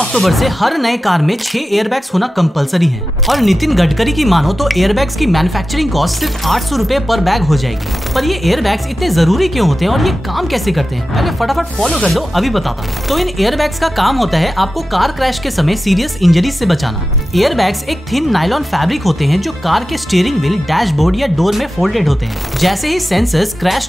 अक्टूबर से हर नए कार में छह एयरबैग्स होना कंपलसरी है। और नितिन गडकरी की मानो तो एयरबैग्स की मैन्युफैक्चरिंग कॉस्ट सिर्फ़ आठ सौ पर बैग हो जाएगी। पर ये एयरबैग्स इतने ज़रूरी क्यों होते हैं और ये काम कैसे करते हैं? पहले फटाफट फॉलो कर लो, अभी बताता तो इन एयरबैग्स का काम होता है आपको कार क्रैश के समय सीरियस इंजरीज से बचाना। एयरबैग्स एक थिन नाइलॉन फैब्रिक होते हैं जो कार के स्टीयरिंग व्हील डैशबोर्ड या डोर में फोल्डेड होते हैं। जैसे ही सेंसर्स क्रैश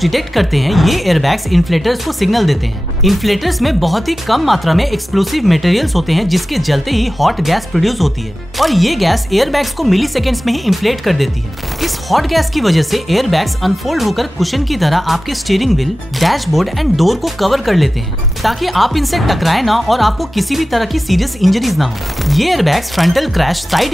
डिटेक्ट करते हैं, ये एयरबैग्स इन्फ्लेटर्स को सिग्नल देते हैं। इन्फ्लेटर्स में बहुत ही कम मात्रा में एक्सप्लोसिव मटेरियल्स होते हैं, जिसके जलते ही हॉट गैस प्रोड्यूस होती है। और ये गैस एयरबैग्स को मिली में ही इन्फ्लेट कर देती है। इस हॉट गैस की वजह से एयरबैग्स अनफोल्ड होकर कुशन की तरह आपके steering wheel dashboard and door को कवर कर लेते हैं, ताकि आप इनसे टकराए ना और आपको किसी भी तरह की सीरियस इंजरीज ना हो। ये airbags frontal crash side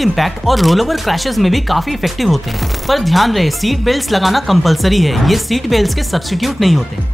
impact और रोल ओवर क्रैशेस में भी काफ़ी इफ़ेक्टिव होते हैं। पर ध्यान रहे सीट बेल्ट लगाना कंपलसरी है। ये सीट बेल्ट के सब्सिट्यूट नहीं होते।